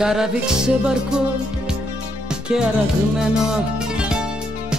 Καράβι ξεμπαρκό και αραγμένο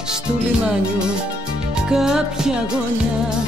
στου λιμάνιου κάποια γωνιά.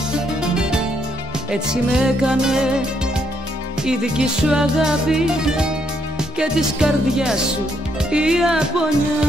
Έτσι με έκανε η δική σου αγάπη και της καρδιάς σου η απονιά.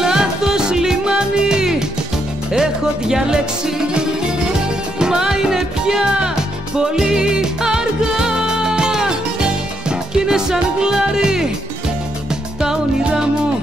Λάθος λιμάνι έχω διαλέξει. μα είναι πια πολύ αργά κι είναι σαν γλάρι τα όνειρά μου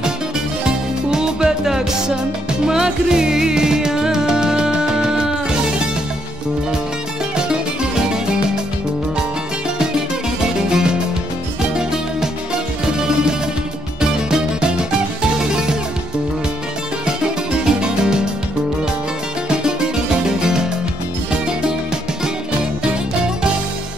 που πέταξαν μακριά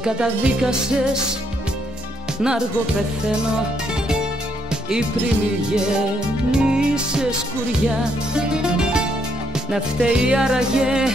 Με καταδίκασες να αργό πεθαίνω ή πριν σε σκουριά να φταίει άραγε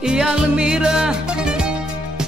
η αλμύρα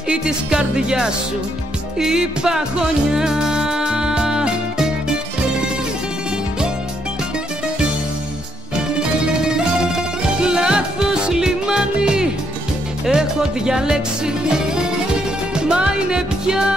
ή της καρδιάς σου η παγωνιά. Λάθος λιμάνι έχω διαλέξει μα είναι πια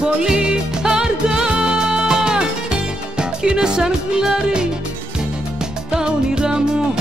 πολύ αργά. Κι είναι σαν γλάρι τα όνειρά μου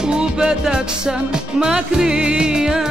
που πέταξαν μακριά